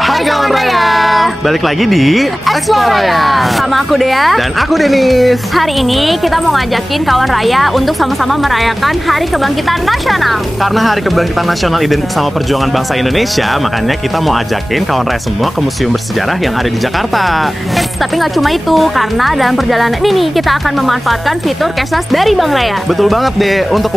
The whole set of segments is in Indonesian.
Hai kawan Raya. Balik lagi di Explore Raya. Sama aku Dea. Dan aku Denis. Hari ini kita mau ngajakin kawan Raya untuk sama-sama merayakan Hari Kebangkitan Nasional. Karena Hari Kebangkitan Nasional identik sama perjuangan bangsa Indonesia, makanya kita mau ajakin kawan Raya semua ke museum bersejarah yang ada di Jakarta. Eits, tapi nggak cuma itu, karena dalam perjalanan ini kita akan memanfaatkan fitur cashless dari Bank Raya. Betul banget deh, untuk ke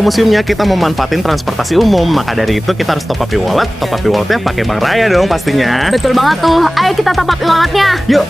museumnya kita memanfaatin transportasi umum, maka dari itu kita harus top up e-wallet, top up e-walletnya pakai Bank Raya dong pastinya. Betul banget tuh. Ayo kita top up e-walletnya. Yuk,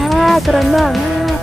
Ah, keren banget.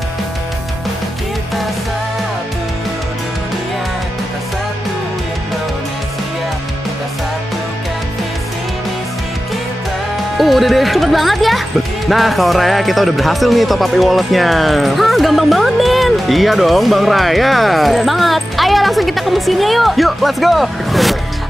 Kita satu dunia, kita satu Indonesia, kita satukan visi misi kita. uh, udah deh. Cepet banget ya. Nah, kawan Raya kita udah berhasil nih top up e-walletnya. Hah, gampang banget, Den. Iya dong, Bank Raya. Bener banget. Ayo langsung kita ke museumnya yuk. Yuk, let's go.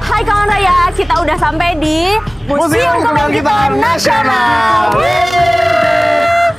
Hai kawan Raya, kita udah sampai di Museum Kebangkitan Nasional.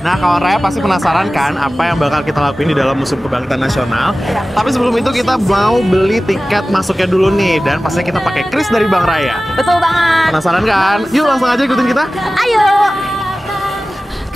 Nah, kawan Raya pasti penasaran kan apa yang bakal kita lakuin di dalam Museum Kebangkitan Nasional. Tapi sebelum itu kita mau beli tiket masuknya dulu nih dan pastinya kita pakai kris dari Bank Raya. Betul banget. Penasaran kan? Yuk langsung aja ikutin kita. Ayo.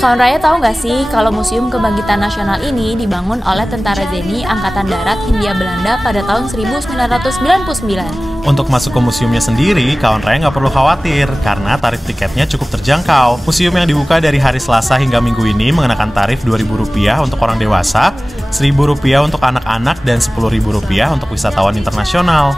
Kawan Raya tahu nggak sih kalau Museum Kebangkitan Nasional ini dibangun oleh Tentara Zeni Angkatan Darat Hindia Belanda pada tahun 1999? Untuk masuk ke museumnya sendiri, kawan raya nggak perlu khawatir karena tarif tiketnya cukup terjangkau. Museum yang dibuka dari hari Selasa hingga Minggu ini mengenakan tarif Rp2.000 untuk orang dewasa, Rp1.000 untuk anak-anak, dan Rp10.000 untuk wisatawan internasional.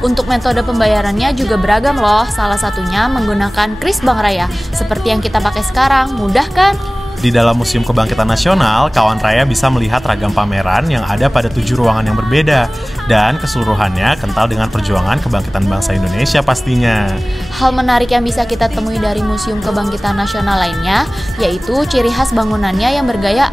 Untuk metode pembayarannya juga beragam loh, salah satunya menggunakan kris Bank Raya. Seperti yang kita pakai sekarang, mudah kan? Di dalam Museum Kebangkitan Nasional, kawan raya bisa melihat ragam pameran yang ada pada tujuh ruangan yang berbeda, dan keseluruhannya kental dengan perjuangan kebangkitan bangsa Indonesia pastinya. Hal menarik yang bisa kita temui dari Museum Kebangkitan Nasional lainnya, yaitu ciri khas bangunannya yang bergaya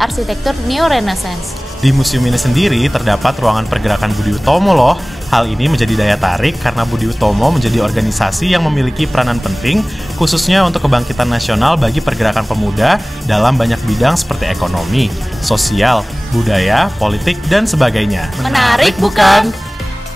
arsitektur neo-renaissance. Di museum ini sendiri terdapat ruangan pergerakan Budi Utomo loh. Hal ini menjadi daya tarik karena Budi Utomo menjadi organisasi yang memiliki peranan penting khususnya untuk kebangkitan nasional bagi pergerakan pemuda dalam banyak bidang seperti ekonomi, sosial, budaya, politik, dan sebagainya. Menarik bukan?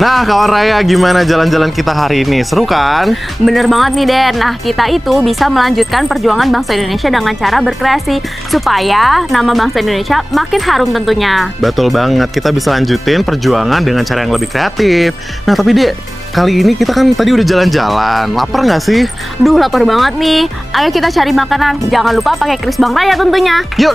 Nah, kawan Raya gimana jalan-jalan kita hari ini? Seru kan? Bener banget nih Den. Nah kita itu bisa melanjutkan perjuangan bangsa Indonesia dengan cara berkreasi supaya nama bangsa Indonesia makin harum tentunya. Betul banget, kita bisa lanjutin perjuangan dengan cara yang lebih kreatif. Nah, tapi Dek, kali ini kita kan tadi udah jalan-jalan. Lapar nggak sih? Duh lapar banget nih. Ayo kita cari makanan. Jangan lupa pakai kris Bank Raya tentunya. Yuk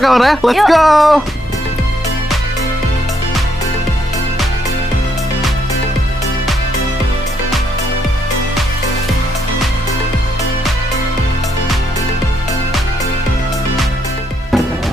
kawan Raya, let's Yuk. go!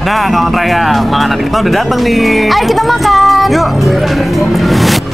Nah, kawan Raya, makanan kita udah datang nih. Ayo kita makan. Yuk.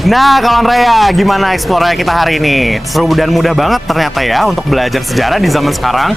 Nah, kawan Raya, gimana explore kita hari ini? Seru dan mudah banget ternyata ya untuk belajar sejarah di zaman sekarang.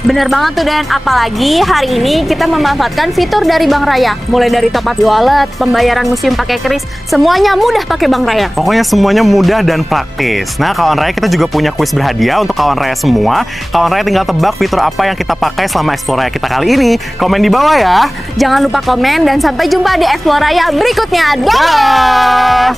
Bener banget tuh Dan, apalagi hari ini kita memanfaatkan fitur dari Bank Raya. Mulai dari top up wallet, pembayaran museum pakai kris, semuanya mudah pakai Bank Raya. Pokoknya semuanya mudah dan praktis. Nah, kawan Raya kita juga punya kuis berhadiah untuk kawan Raya semua. Kawan Raya tinggal tebak fitur apa yang kita pakai selama explore Raya kita kali ini. Komen di bawah ya. Jangan lupa komen dan sampai jumpa di Explore Raya berikutnya. Dadah! Dah.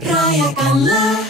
Rayakanlah